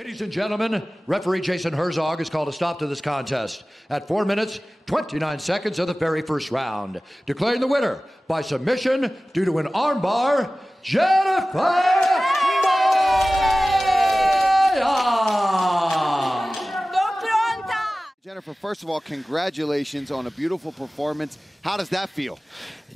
Ladies and gentlemen, referee Jason Herzog has called a stop to this contest at 4 minutes, 29 seconds of the very first round, declaring the winner by submission due to an armbar, Jennifer Maia! Jennifer, first of all, congratulations on a beautiful performance. How does that feel?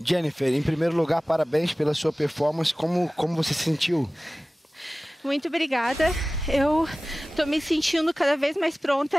Jennifer, em primeiro lugar, parabéns pela sua performance. Como, como você se sentiu? Muito obrigada. Eu tô me sentindo cada vez mais pronta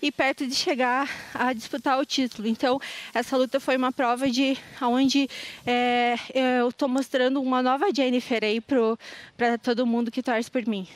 e perto de chegar a disputar o título. Então, essa luta foi uma prova de onde é, eu tô mostrando uma nova Jennifer aí para todo mundo que torce por mim.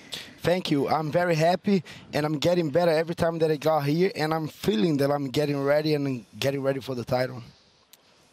Thank you. I'm very happy and I'm getting better every time that I got here and I'm feeling that I'm getting ready and getting ready for the title.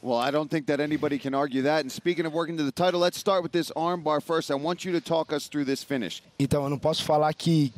Well, I don't think that anybody can argue that. And speaking of working to the title, let's start with this armbar first. I want you to talk us through this finish. Então, eu não posso falar que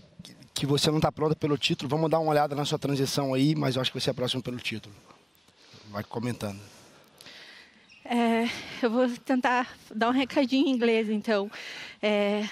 que você não está pronta pelo título. Vamos dar uma olhada na sua transição aí, mas eu acho que você é próximo pelo título. Vai comentando. É, eu vou tentar dar um recadinho em inglês, então. É,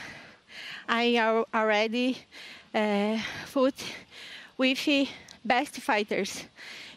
I already é, fought with best fighters,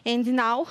and now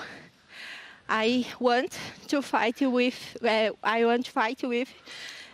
I want to fight with uh, I want to fight with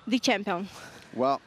the champion. Well,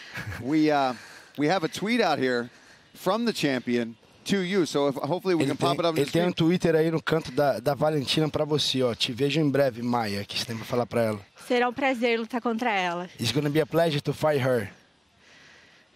we uh, we have a tweet out here from the champion to you, so if, hopefully we Ele can pop tem, it up. ele tem um. Twitter aí no canto da, da Valentina para você, ó. Te vejo em breve, Maia, que você tem pra falar para ela. Será um prazer lutar contra ela. It's gonna be a pleasure to fight her.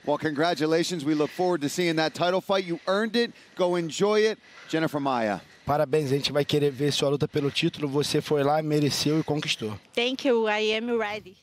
Well, congratulations. We look forward to seeing that title fight. You earned it. Go enjoy it. Jennifer Maia. Parabéns, a gente vai querer ver sua luta pelo título. Você foi lá, mereceu e conquistou. Thank you. I am ready.